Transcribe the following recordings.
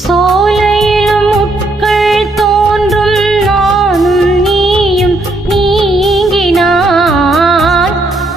சோலையிலும் முட்கள் தோன்றும் நானும் நீயும் நீங்கினான்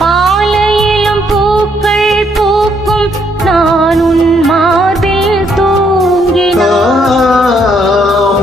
பாலையிலும் பூக்கள் பூக்கும் நானும் மார்பில் தூங்கினான்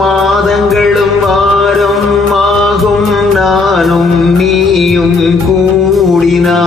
மாதங்களும் வாரம் ஆகும் நானும் நீயும் கூடினால்.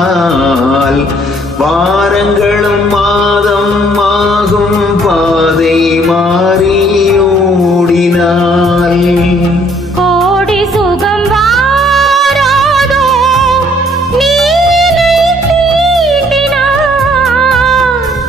வாரங்கள் கோடி சுகம் வாராதோ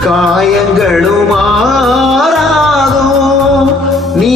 காயங்களும் மாறாதோ நீ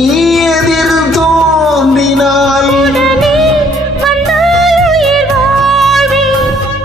எதிர் தோன்றினால்.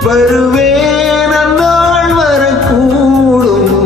வருவேன் அந்நாள் வரக்கூடும்.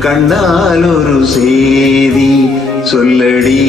கண்ணால் ஒரு செய்தி சொல்லடி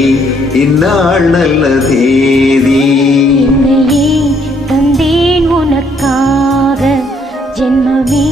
இந்நாள் நல்ல தேதி. என்னையே தந்தேன் உனக்காக ஜென்மமே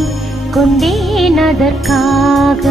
கொண்டேன் அதற்காக.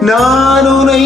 நான் உனை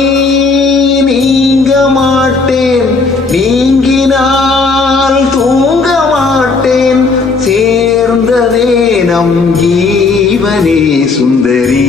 நீங்க மாட்டேன் நீங்கினால் தூங்க மாட்டேன். சேர்ந்ததே நம் ஜீவனே சுந்தரி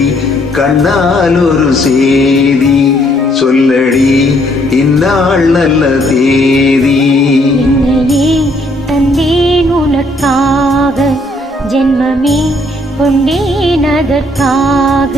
கண்ணால் ஒரு செய்தி சொல்லடி இந்நாள் நல்ல தேதி. தந்தேன் உனக்காக ஜென்மமே கொண்டேன் அதற்காக.